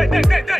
hey, hey, hey, hey.